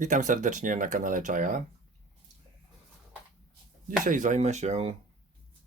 Witam serdecznie na kanale Czaja. Dzisiaj zajmę się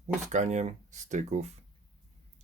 łuskaniem styków.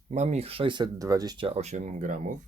Mam ich 628 gramów.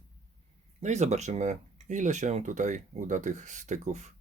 No i zobaczymy, ile się tutaj uda tych styków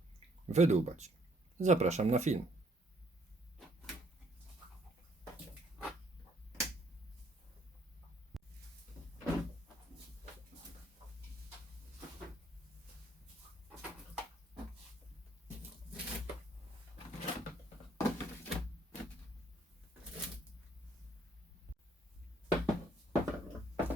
wydłubać. Zapraszam na film.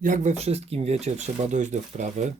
Jak we wszystkim wiecie, trzeba dojść do wprawy.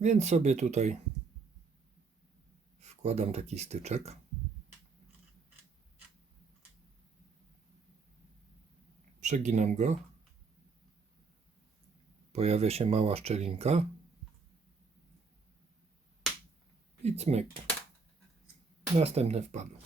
Więc sobie tutaj wkładam taki styczek. Przeginam go. Pojawia się mała szczelinka. I cmyk. Następny wpadł.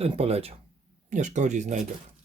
Ten poleciał. Nie szkodzi, znajdę go.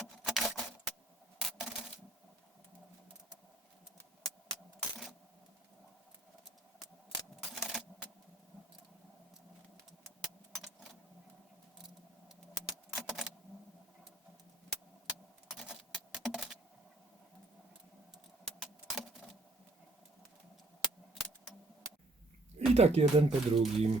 Tak jeden po drugim.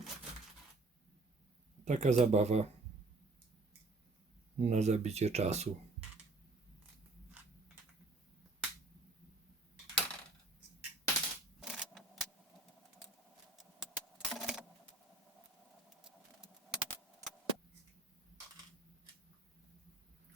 Taka zabawa na zabicie czasu.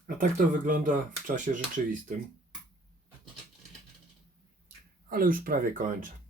A tak to wygląda w czasie rzeczywistym. Ale już prawie kończę.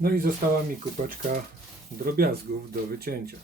No i została mi kupeczka drobiazgów do wycięcia.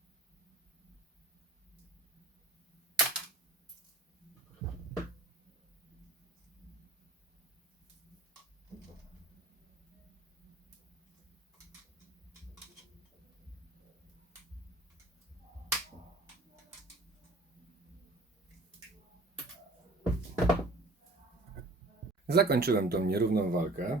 Zakończyłem tą nierówną walkę.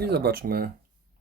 I zobaczmy,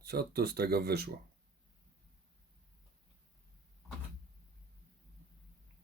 co tu z tego wyszło.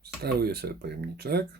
Steruję sobie pojemniczek.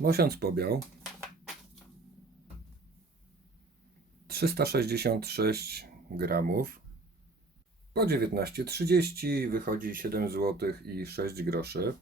Mosiąc pobiał. 366 gramów. Po 19,30 wychodzi 7 zł i 6 groszy.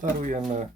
Tarujemy.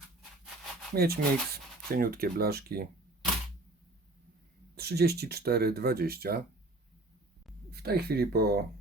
Mieć mix, cieniutkie blaszki. 34,20. W tej chwili po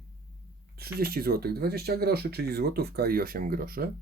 30 zł 20 groszy, czyli złotówka i 8 groszy.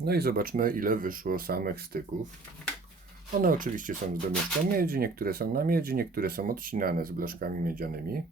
No i zobaczmy, ile wyszło samych styków. One oczywiście są z domieszką miedzi, niektóre są na miedzi, niektóre są odcinane z blaszkami miedzianymi.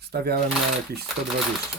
Stawiałem na jakieś 120.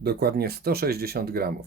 Dokładnie 160 gramów.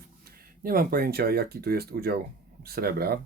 Nie mam pojęcia, jaki tu jest udział srebra.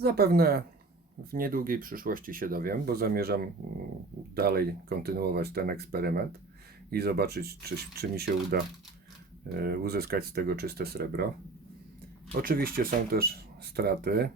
Zapewne w niedługiej przyszłości się dowiem, bo zamierzam mm, dalej kontynuować ten eksperyment i zobaczyć, czy, czy mi się uda y, uzyskać z tego czyste srebro. Oczywiście są też straty,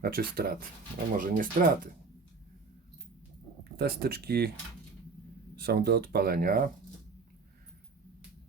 znaczy strat, no może nie straty. Te styczki są do odpalenia.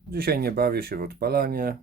Dzisiaj nie bawię się w odpalanie.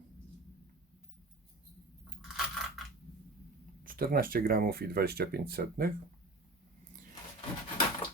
14 gramów i 25 setnych.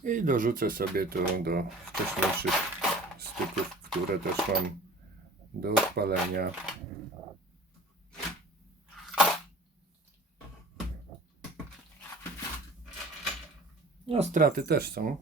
I dorzucę sobie to do wcześniejszych styków, które też mam do odpalenia. No, straty też są.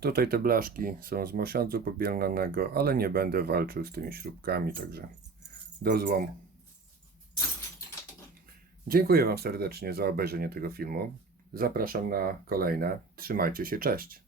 Tutaj te blaszki są z mosiądzu pobielnanego, ale nie będę walczył z tymi śrubkami, także do złomu. Dziękuję Wam serdecznie za obejrzenie tego filmu. Zapraszam na kolejne. Trzymajcie się, cześć.